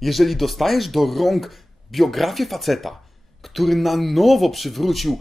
jeżeli dostajesz do rąk biografię faceta, który na nowo przywrócił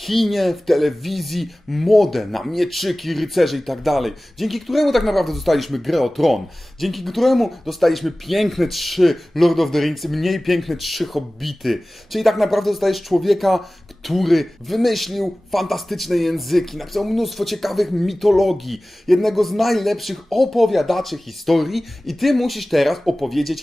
kinie, w telewizji modę na mieczyki, rycerze i tak dalej, dzięki któremu tak naprawdę dostaliśmy grę o tron, dzięki któremu dostaliśmy piękne trzy Lord of the Rings, mniej piękne trzy Hobbity, czyli tak naprawdę dostajesz człowieka, który wymyślił fantastyczne języki, napisał mnóstwo ciekawych mitologii, jednego z najlepszych opowiadaczy historii i ty musisz teraz opowiedzieć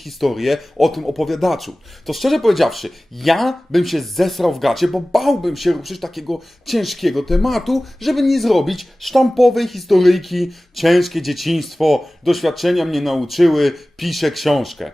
historię o tym opowiadaczu. To szczerze powiedziawszy, ja bym się zesrał w gacie, bo bałbym się ruszyć takiego ciężkiego tematu, żeby nie zrobić sztampowej historyjki, ciężkie dzieciństwo, doświadczenia mnie nauczyły, piszę książkę.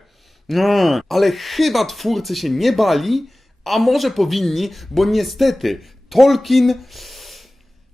Ale chyba twórcy się nie bali, a może powinni, bo niestety Tolkien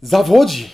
zawodzi.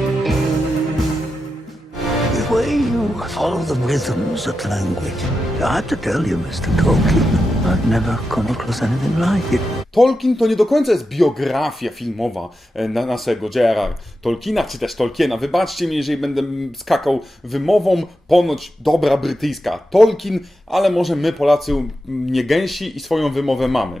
Follow the rhythms of language. I have to tell you, Mr. Tolkien, I've never come across anything like it. Tolkien to nie do końca jest biografia filmowa e, na naszego J.R.R. Tolkiena, czy też Tolkiena. Wybaczcie mi, jeżeli będę skakał wymową, ponoć dobra brytyjska. Tolkien, ale może my Polacy nie gęsi i swoją wymowę mamy.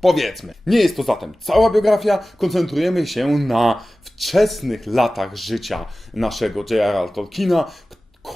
Powiedzmy. Nie jest to zatem cała biografia, koncentrujemy się na wczesnych latach życia naszego J.R.R. Tolkiena.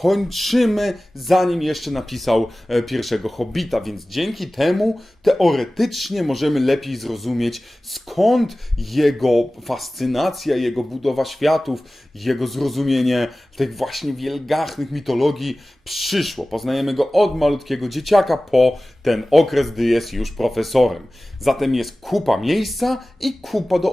Kończymy zanim jeszcze napisał e, pierwszego Hobbita, więc dzięki temu teoretycznie możemy lepiej zrozumieć skąd jego fascynacja, jego budowa światów, jego zrozumienie tych właśnie wielgachnych mitologii przyszło. Poznajemy go od malutkiego dzieciaka po ten okres, gdy jest już profesorem. Zatem jest kupa miejsca i kupa do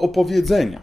opowiedzenia.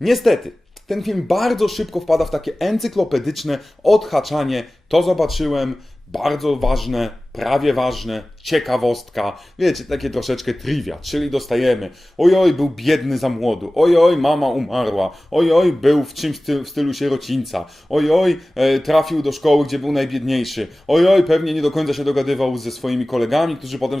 Niestety, ten film bardzo szybko wpada w takie encyklopedyczne odhaczanie. To zobaczyłem, bardzo ważne, prawie ważne, ciekawostka. Wiecie, takie troszeczkę trivia, czyli dostajemy ojoj, był biedny za młodu, ojoj, mama umarła, ojoj, był w czymś w stylu sierocińca, ojoj, e, trafił do szkoły, gdzie był najbiedniejszy, ojoj, pewnie nie do końca się dogadywał ze swoimi kolegami, którzy potem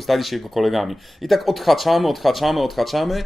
stali się jego kolegami. I tak odhaczamy, odhaczamy, odhaczamy.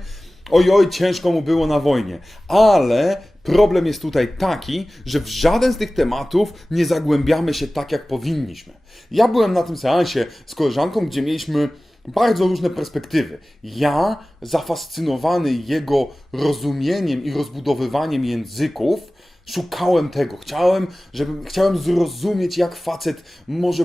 Ojoj, ciężko mu było na wojnie. Ale problem jest tutaj taki, że w żaden z tych tematów nie zagłębiamy się tak, jak powinniśmy. Ja byłem na tym seansie z koleżanką, gdzie mieliśmy bardzo różne perspektywy. Ja, zafascynowany jego rozumieniem i rozbudowywaniem języków, Szukałem tego, chciałem, żeby, chciałem zrozumieć, jak facet może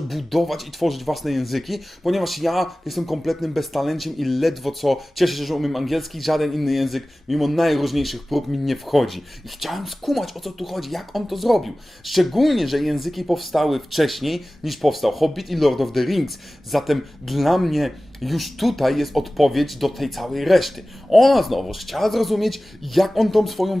budować i tworzyć własne języki, ponieważ ja jestem kompletnym beztalenciem i ledwo co cieszę się, że umiem angielski, żaden inny język, mimo najróżniejszych prób, mi nie wchodzi. I chciałem skumać, o co tu chodzi, jak on to zrobił. Szczególnie, że języki powstały wcześniej niż powstał Hobbit i Lord of the Rings. Zatem dla mnie już tutaj jest odpowiedź do tej całej reszty. Ona znowu chciała zrozumieć, jak on tą swoją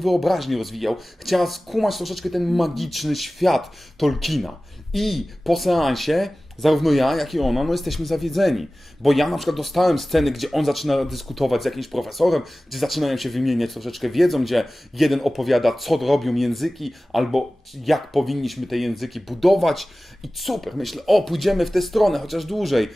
wyobraźnię rozwijał. Chciała skumać troszeczkę ten magiczny świat Tolkiena. I po seansie zarówno ja, jak i ona, no jesteśmy zawiedzeni. Bo ja na przykład dostałem sceny, gdzie on zaczyna dyskutować z jakimś profesorem, gdzie zaczynają się wymieniać troszeczkę wiedzą, gdzie jeden opowiada, co robią języki, albo jak powinniśmy te języki budować. I super, myślę, o, pójdziemy w tę stronę, chociaż dłużej.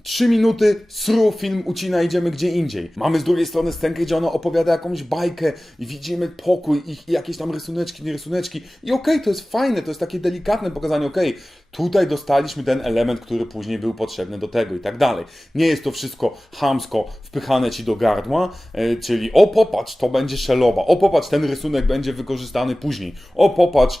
Trzy minuty, sru, film ucina, idziemy gdzie indziej. Mamy z drugiej strony scenkę, gdzie ona opowiada jakąś bajkę i widzimy pokój i, i jakieś tam rysuneczki, nie rysuneczki. I okej, to jest fajne, to jest takie delikatne pokazanie, okej, tutaj dostaliśmy ten element, który później był potrzebny do tego i tak dalej. Nie jest to wszystko hamsko wpychane ci do gardła, e, czyli o popatrz, to będzie szelowa, o popatrz, ten rysunek będzie wykorzystany później, o popatrz,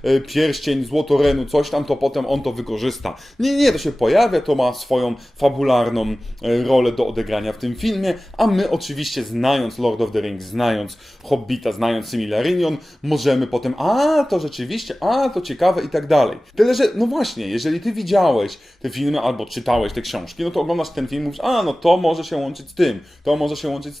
e, pierścień złotorenu, coś tam, to potem on to wykorzysta. Nie, nie, to się pojawia, to ma swoją fabularną e, rolę do odegrania w tym filmie, a my oczywiście znając Lord of the Rings, znając Hobbita, znając Similarion, możemy potem, a to rzeczywiście, a to ciekawe i tak dalej. Tyle, że no właśnie, jeżeli ty widziałeś te filmy albo czytałeś te książki, no to oglądasz ten film i mówisz, a no to może się łączyć z tym, to może się łączyć z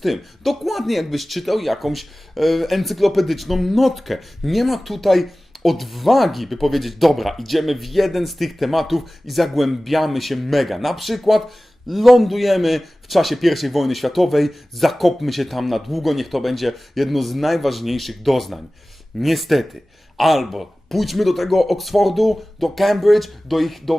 tym. Dokładnie jakbyś czytał jakąś e, encyklopedyczną notkę. Nie ma tutaj odwagi, by powiedzieć, dobra, idziemy w jeden z tych tematów i zagłębiamy się mega. Na przykład lądujemy w czasie I wojny światowej, zakopmy się tam na długo, niech to będzie jedno z najważniejszych doznań. Niestety. Albo Pójdźmy do tego Oxfordu, do Cambridge, do ich, do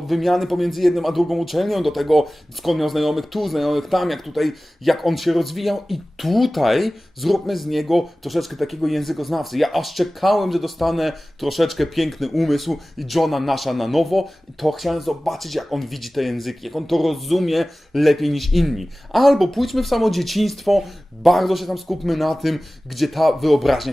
wymiany pomiędzy jedną a drugą uczelnią, do tego skąd miał znajomych tu, znajomych tam, jak tutaj, jak on się rozwijał i tutaj zróbmy z niego troszeczkę takiego językoznawcy. Ja aż czekałem, że dostanę troszeczkę piękny umysł i Johna Nasha na nowo i to chciałem zobaczyć, jak on widzi te języki, jak on to rozumie lepiej niż inni. Albo pójdźmy w samo dzieciństwo, bardzo się tam skupmy na tym, gdzie ta wyobraźnia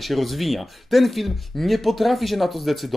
się rozwija. Ten film nie potrafi się na to zdecydować,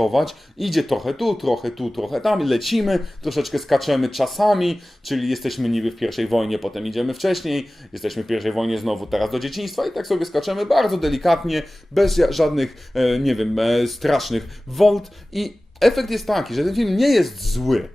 idzie trochę tu, trochę tu, trochę tam, lecimy, troszeczkę skaczemy czasami, czyli jesteśmy niby w pierwszej wojnie, potem idziemy wcześniej, jesteśmy w pierwszej wojnie znowu, teraz do dzieciństwa i tak sobie skaczemy bardzo delikatnie, bez żadnych, e, nie wiem, e, strasznych wolt i efekt jest taki, że ten film nie jest zły,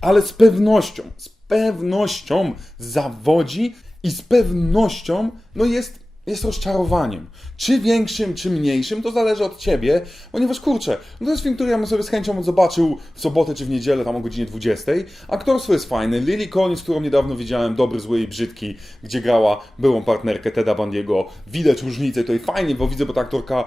ale z pewnością, z pewnością zawodzi i z pewnością no jest, jest rozczarowaniem. Czy większym, czy mniejszym, to zależy od ciebie, ponieważ kurczę, no to jest film, który ja bym sobie z chęcią zobaczył w sobotę czy w niedzielę, tam o godzinie 20. Aktorstwo jest fajne. Lily Collins, którą niedawno widziałem, dobry, zły i brzydki, gdzie grała byłą partnerkę Teda Bandiego. Widać różnicę, to i fajnie, bo widzę, bo ta aktorka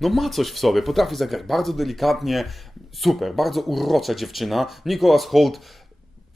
no ma coś w sobie, potrafi zagrać bardzo delikatnie, super, bardzo urocza dziewczyna. Nicholas Holt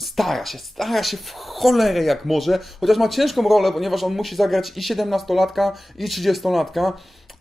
stara się, stara się w cholerę jak może, chociaż ma ciężką rolę, ponieważ on musi zagrać i 17-latka, i 30-latka.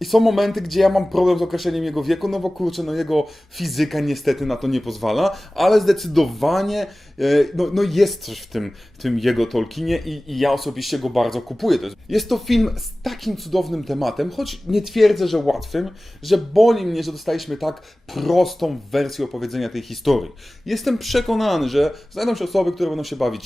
I są momenty, gdzie ja mam problem z określeniem jego wieku, no bo kurczę, no jego fizyka niestety na to nie pozwala, ale zdecydowanie e, no, no jest coś w tym, w tym jego Tolkienie i, i ja osobiście go bardzo kupuję. To jest, jest to film z takim cudownym tematem, choć nie twierdzę, że łatwym, że boli mnie, że dostaliśmy tak prostą wersję opowiedzenia tej historii. Jestem przekonany, że znajdą się osoby, które będą się bawić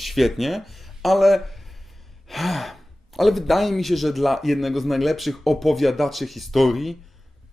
świetnie, ale ale wydaje mi się, że dla jednego z najlepszych opowiadaczy historii,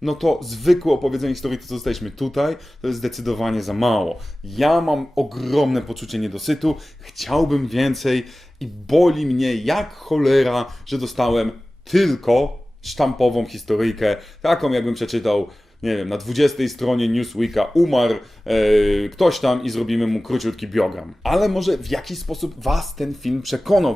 no to zwykłe opowiedzenie historii, to co dostaliśmy tutaj, to jest zdecydowanie za mało. Ja mam ogromne poczucie niedosytu, chciałbym więcej i boli mnie jak cholera, że dostałem tylko sztampową historyjkę, taką jakbym przeczytał nie wiem, na 20 stronie Newsweeka umarł e, ktoś tam i zrobimy mu króciutki biogram. Ale może w jakiś sposób Was ten film przekonał,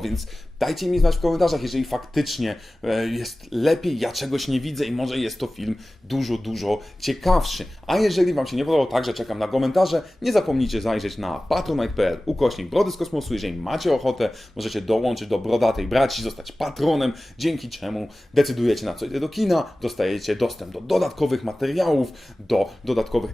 więc dajcie mi znać w komentarzach, jeżeli faktycznie e, jest lepiej, ja czegoś nie widzę i może jest to film dużo, dużo ciekawszy. A jeżeli Wam się nie podobał, także czekam na komentarze. Nie zapomnijcie zajrzeć na patronite.pl ukośnik Brody z Kosmosu. Jeżeli macie ochotę, możecie dołączyć do Brodatej Braci, zostać patronem, dzięki czemu decydujecie na co idę do kina, dostajecie dostęp do dodatkowych materiałów, do dodatkowych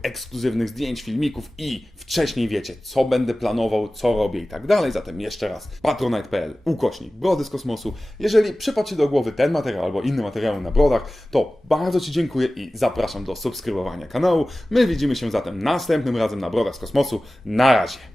ekskluzywnych zdjęć, filmików i wcześniej wiecie, co będę planował, co robię i tak dalej. Zatem jeszcze raz patronite.pl ukośnik Brody z Kosmosu. Jeżeli przypadł Ci do głowy ten materiał albo inne materiały na brodach, to bardzo Ci dziękuję i zapraszam do subskrybowania kanału. My widzimy się zatem następnym razem na Brodach z Kosmosu. Na razie!